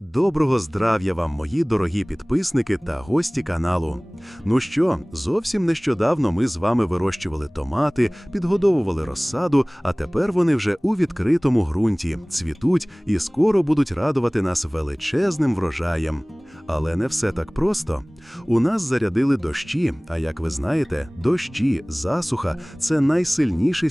Доброго здрав'я вам, мої дорогі підписники та гості каналу. Ну що, зовсім нещодавно ми з вами вирощували томати, підгодовували розсаду, а тепер вони вже у відкритому ґрунті, цвітуть і скоро будуть радувати нас величезним врожаєм. Але не все так просто. У нас зарядили дощі, а як ви знаєте, дощі, засуха це найсильніший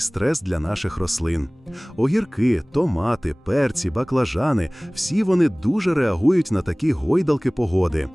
стрес для наших рослин. Огірки, томати, перці, баклажани всі вони дуже реагують на такі гойдалки погоди.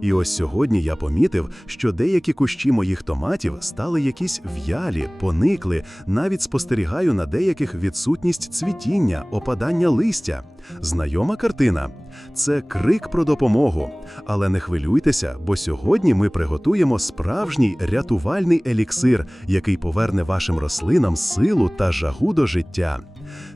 І ось сьогодні я помітив, що деякі кущі моїх томатів стали якісь в'ялі, поникли, навіть спостерігаю на деяких відсутність цвітіння, опадання листя. Знайома картина. Це крик про допомогу. Але не хвилюйтеся, бо сьогодні ми приготуємо справжній рятувальний еліксир, який поверне вашим рослинам силу та жагу до життя.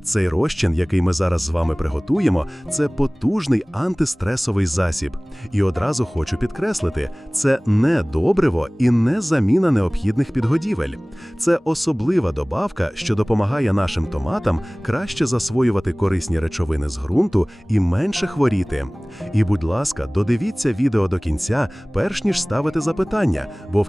Цей розчин, який ми зараз з вами приготуємо, це потужний антистресовий засіб. І одразу хочу підкреслити: це не добриво і не заміна необхідних підгодівель. Це особлива добавка, що допомагає нашим томатам краще засвоювати корисні речовини з ґрунту і менше хворіти. І, будь ласка, додивіться відео до кінця, перш ніж ставити запитання, бо в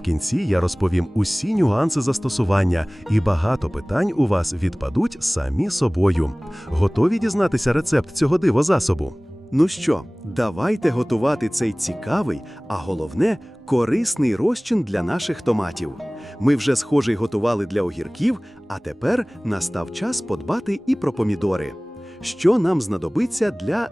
кінці я розповім усі нюанси застосування, і багато питань у вас відпадуть самі собою. Готові дізнатися рецепт цього дивозасобу? Ну що, давайте готувати цей цікавий, а головне корисний розчин для наших томатів. Ми вже схожий готували для огірків, а тепер настав час подбати і про помідори. Що нам знадобиться для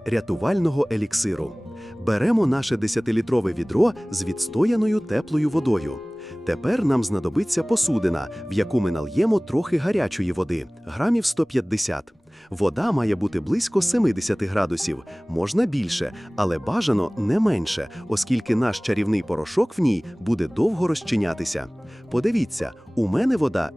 рятувального еліксиру? Беремо наше 10-літрове відро з відстояною теплою водою. Тепер нам знадобиться посудина, в яку ми нальємо трохи гарячої води, грамів 150. Вода має бути близько 70 градусів, можна більше, але бажано не менше, оскільки наш чарівний порошок в ній буде довго розчинятися. Подивіться, у мене вода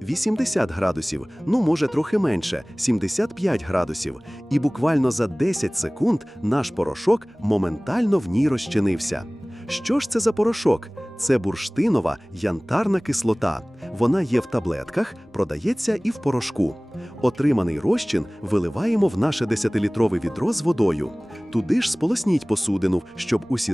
80 градусів, ну може трохи менше 75 градусів. І буквально за 10 секунд наш порошок моментально в ній розчинився. Що ж це за порошок? Це бурштинова янтарна кислота. Вона є в таблетках, продається і в порошку. Отриманий розчин виливаємо в наше 10-літрове відро з водою. Туди ж сполосніть посудину, щоб усі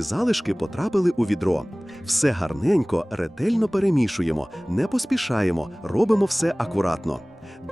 залишки потрапили у відро. Все гарненько, ретельно перемішуємо, не поспішаємо, робимо все акуратно.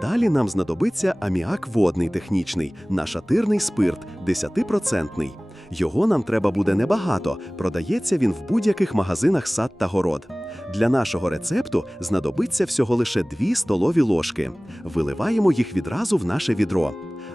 Далі нам знадобиться аміак водний технічний, нашатирний спирт 10%. Його нам треба буде небагато, продається він в будь-яких магазинах сад та город. Для нашого рецепту знадобиться всього лише 2 столові ложки. Виливаємо їх відразу в наше відро.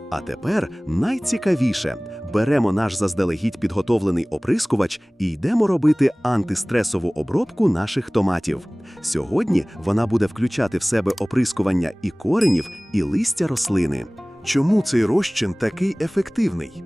А тепер найцікавіше: беремо наш заздалегідь підготовлений оприскувач і йдемо робити антистресову обробку наших томатів. Сьогодні вона буде включати в себе оприскування і коренів, і листя рослини. Чому цей розчин такий ефективний?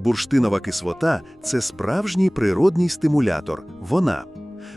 Бурштинова кислота це справжній природній стимулятор. Вона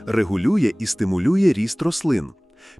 регулює і стимулює ріст рослин,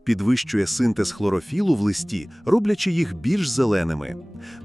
підвищує синтез хлорофілу в листі, роблячи їх більш зеленими,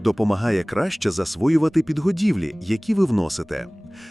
допомагає краще засвоювати підгодівлі, які ви вносите,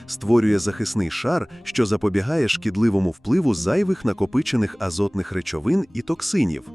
створює захисний шар, що запобігає шкідливому впливу зайвих накопичених азотних речовин і токсинів,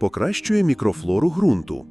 покращує мікрофлору ґрунту.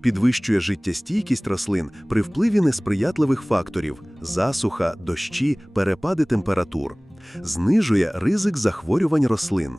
Підвищує життєстійкість рослин при впливі несприятливих факторів засуха, дощі, перепади температур, знижує ризик захворювань рослин.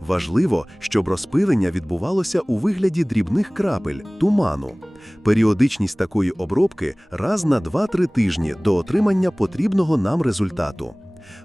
Важливо, щоб розпилення відбувалося у вигляді дрібних крапель, туману. Періодичність такої обробки раз на 2-3 тижні до отримання потрібного нам результату.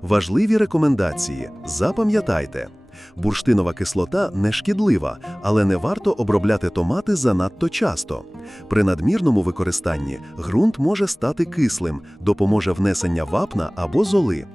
Важливі рекомендації. Запам'ятайте. Бурштинова кислота не шкідлива, але не варто обробляти томати занадто часто. При надмірному використанні ґрунт може стати кислим, допоможе внесення вапна або золи.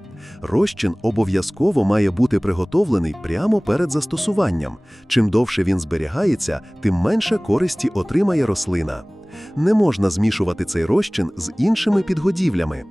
Розчин обов'язково має бути приготовлений прямо перед застосуванням. Чим довше він зберігається, тим менше користі отримає рослина. Не можна змішувати цей розчин з іншими підгодівлями.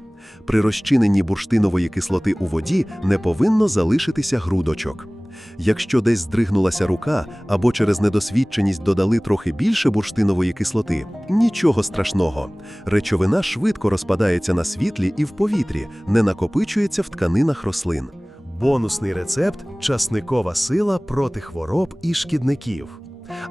При розчиненні бурштинової кислоти у воді не повинно залишитися грудочок. Якщо десь здригнулася рука або через недосвідченість додали трохи більше бурштинової кислоти, нічого страшного. Речовина швидко розпадається на світлі і в повітрі, не накопичується в тканинах рослин. Бонусний рецепт часникова сила проти хвороб і шкідників.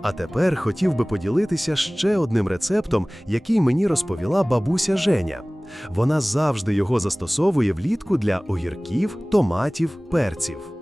А тепер хотів би поділитися ще одним рецептом, який мені розповіла бабуся Женя. Вона завжди його застосовує влітку для огірків, томатів, перців.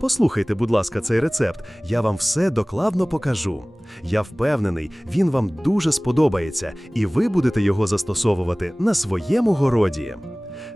Послухайте, будь ласка, цей рецепт. Я вам все докладно покажу. Я впевнений, він вам дуже сподобається, і ви будете його застосовувати на своєму городі.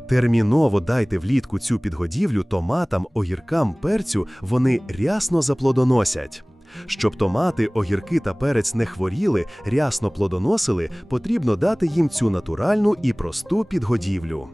Терміново дайте влітку цю підгодівлю томатам, огіркам, перцю, вони рясно заплодоносять. Щоб томати, огірки та перець не хворіли, рясно плодоносили, потрібно дати їм цю натуральну і просту підгодівлю.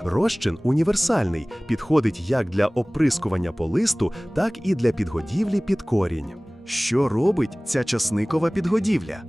Розчин універсальний, підходить як для оприскування по листу, так і для підгодівлі під корінь. Що робить ця часникова підгодівля?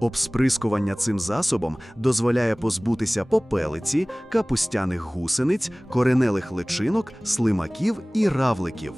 Обсприскування цим засобом дозволяє позбутися попелиці, капустяних гусениць, коренелих личинок, слимаків і равликів.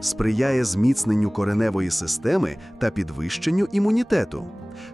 Сприяє зміцненню кореневої системи та підвищенню імунітету.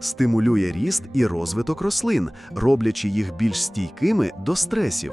Стимулює ріст і розвиток рослин, роблячи їх більш стійкими до стресів.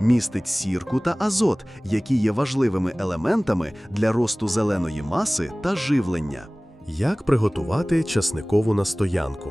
Містить сірку та азот, які є важливими елементами для росту зеленої маси та живлення. Як приготувати часникову настоянку?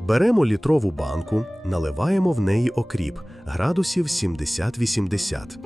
Беремо літрову банку, наливаємо в неї окріп градусів 70-80.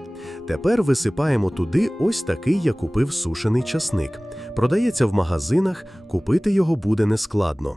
Тепер висипаємо туди ось такий я купив сушений часник. Продається в магазинах, купити його буде нескладно.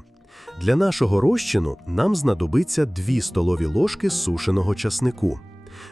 Для нашого розчину нам знадобиться 2 столові ложки сушеного часнику.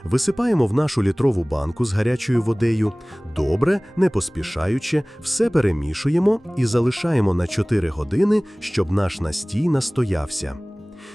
Висипаємо в нашу літрову банку з гарячою водею. Добре, не поспішаючи, все перемішуємо і залишаємо на 4 години, щоб наш настій настоявся.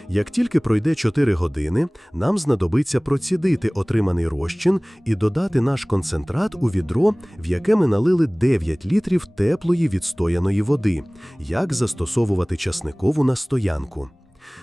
Як тільки пройде 4 години, нам знадобиться процідити отриманий розчин і додати наш концентрат у відро, в яке ми налили 9 літрів теплої відстояної води. Як застосовувати часникову настоянку?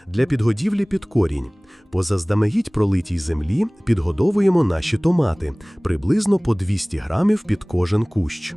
Для підгодівлі під корінь. По заздамегідь пролитій землі підгодовуємо наші томати приблизно по 200 грамів під кожен кущ.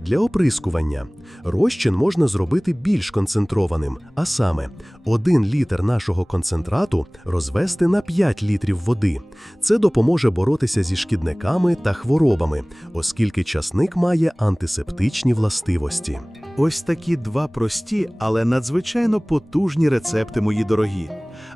Для оприскування розчин можна зробити більш концентрованим, а саме 1 літр нашого концентрату розвести на 5 літрів води. Це допоможе боротися зі шкідниками та хворобами, оскільки часник має антисептичні властивості. Ось такі два прості, але надзвичайно потужні рецепти, мої дорогі.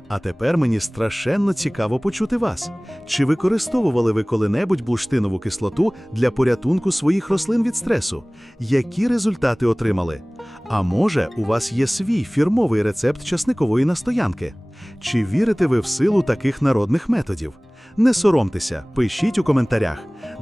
А тепер мені страшенно цікаво почути вас. Чи використовували ви коли-небудь бурштинову кислоту для порятунку своїх рослин від стресу? Які результати отримали? А може, у вас є свій фірмовий рецепт часникової настоянки? Чи вірите ви в силу таких народних методів? Не соромтеся, пишіть у коментарях.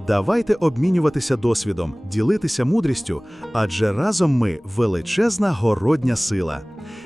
Давайте обмінюватися досвідом, ділитися мудрістю, адже разом ми величезна городня сила.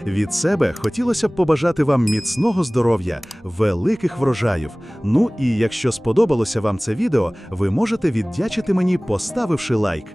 Від себе хотілося б побажати вам міцного здоров'я, великих врожаїв. Ну і якщо сподобалося вам це відео, ви можете віддячити мені, поставивши лайк.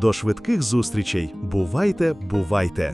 До швидких зустрічей. Бувайте, бувайте!